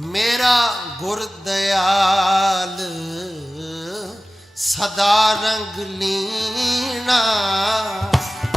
ਮੇਰਾ ਗੁਰਦਿਆਲ ਸਦਾ ਰੰਗ ਲੀਣਾ।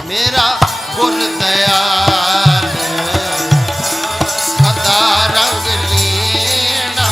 ਮੇਰਾ ਗੁਰਦਿਆਲ ਸਦਾ ਰੰਗ ਲੀਣਾ।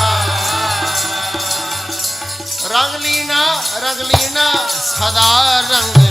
ਰੰਗ ਲੀਣਾ ਰੰਗ ਲੀਣਾ, ਸਦਾ ਰੰਗ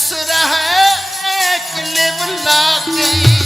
खुश रहे अगले बुला की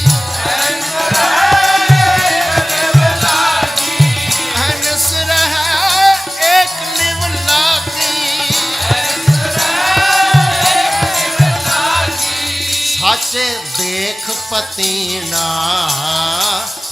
ਦੇਖ ਪਤੀਣਾ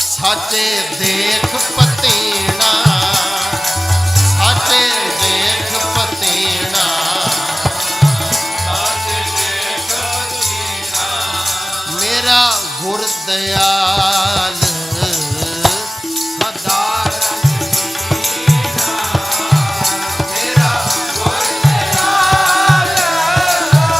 ਸਾਚੇ ਦੇਖ ਪਤੀਣਾ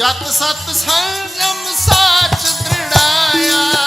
ਜਤ ਸਤ ਸੰਗਮ ਸਾਚ ਦ੍ਰਿੜਾਇਆ।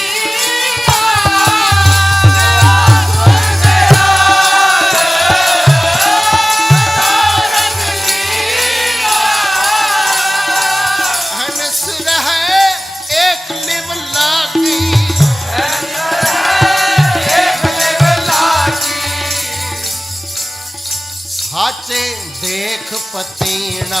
ਸਾਚੇ ਦੇਖ ਪਤੀਣਾ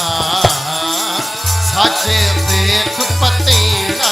ਸਾਚੇ ਦੇਖ ਪਤੀਣਾ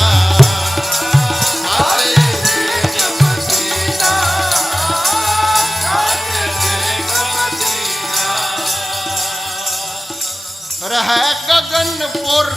ਰਹਿ ਗਗਨਪੁਰ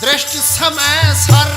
ਦ੍ਰਿਸ਼ਟ ਸਮੈ ਸਰ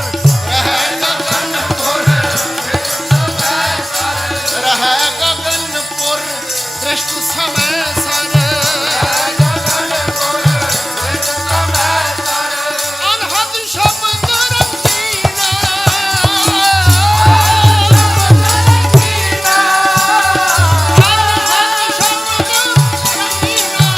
ਰਹਿ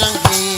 Jangki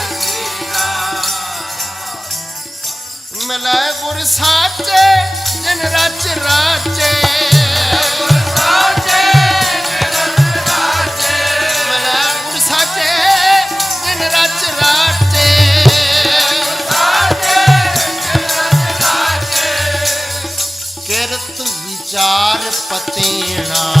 पतेणा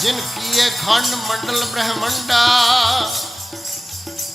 ਜਿਨ ਕੀਏ ਖੰਡ ਮੰਡਲ ਬ੍ਰਹਮੰਡਾ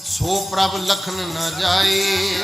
ਸੋ ਪ੍ਰਭ ਲਖਨ ਨਾ ਜਾਏ।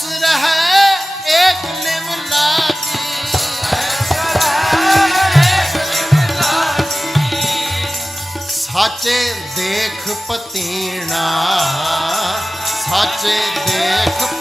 ਅਹਨਸ ਰਹਿ ਏਕ ਨਿਮ ਲਾਗੀ ਸਾਚੇ ਦੇਖ ਪਤੀਣਾ ਸਾਚੇ ਦੇਖ